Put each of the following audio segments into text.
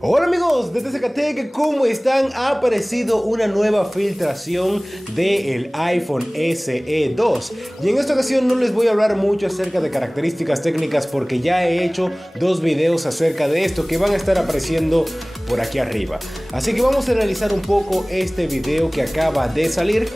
Hola amigos de TCKTEC, ¿cómo están? Ha aparecido una nueva filtración del iPhone SE 2 y en esta ocasión no les voy a hablar mucho acerca de características técnicas porque ya he hecho dos videos acerca de esto que van a estar apareciendo por aquí arriba. Así que vamos a analizar un poco este video que acaba de salir.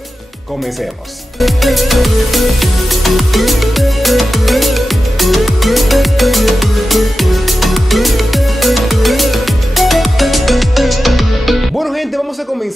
Comencemos.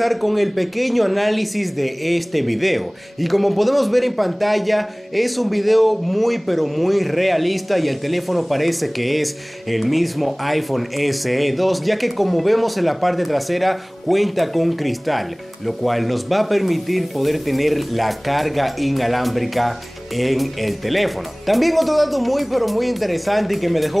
Con el pequeño análisis de este video. Y como podemos ver en pantalla es un video muy pero muy realista y el teléfono parece que es el mismo iPhone SE 2 ya que como vemos en la parte trasera cuenta con cristal lo cual nos va a permitir poder tener la carga inalámbrica en el teléfono. También otro dato muy pero muy interesante y que me dejó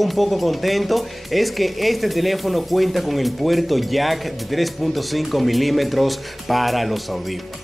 un poco contento es que este teléfono cuenta con el puerto jack de 3.5 milímetros para los audífonos.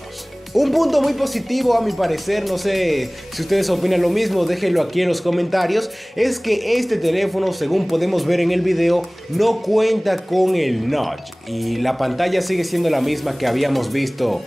Un punto muy positivo a mi parecer, no sé si ustedes opinan lo mismo, déjenlo aquí en los comentarios, es que este teléfono, según podemos ver en el video, no cuenta con el notch y la pantalla sigue siendo la misma que habíamos visto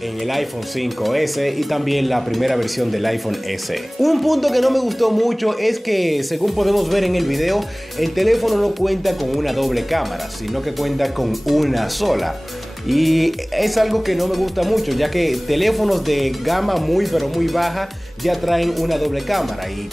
en el iPhone 5S y también la primera versión del iPhone SE. Un punto que no me gustó mucho es que según podemos ver en el video, el teléfono no cuenta con una doble cámara, sino que cuenta con una sola. Y es algo que no me gusta mucho, ya que teléfonos de gama muy pero muy baja ya traen una doble cámara. ¿Y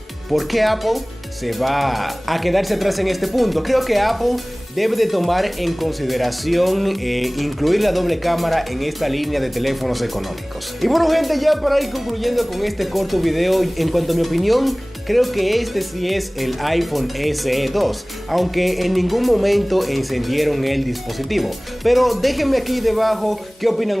por qué Apple se va a quedarse atrás en este punto? Creo que Apple debe de tomar en consideración eh, incluir la doble cámara en esta línea de teléfonos económicos. Y bueno gente, ya para ir concluyendo con este corto video, en cuanto a mi opinión, creo que este sí es el iPhone SE 2, aunque en ningún momento encendieron el dispositivo. Pero déjenme aquí debajo qué opinan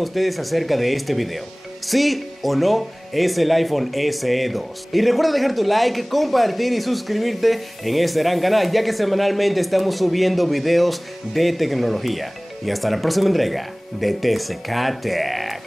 ustedes acerca de este video. ¿Sí o no es el iPhone SE 2? Y recuerda dejar tu like, compartir y suscribirte en este gran canal, ya que semanalmente estamos subiendo videos de tecnología. Y hasta la próxima entrega de TCK Tech.